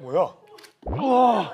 뭐야? 와.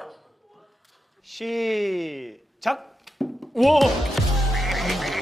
시작. 우와.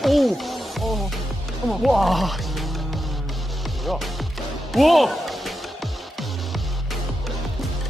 오. 어머. 와. 뭐야? 우와.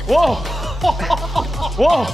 와. 와.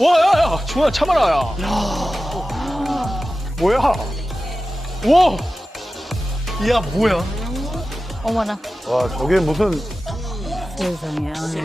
와, 야, 야, 중아 참아라, 야. 뭐야? 우와. 야 뭐야? 어머나 와 저게 무슨 세상에 아유.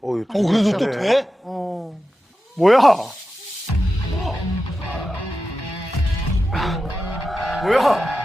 어, 이거 어 그래도 또. 돼? 어. 뭐야? 뭐야?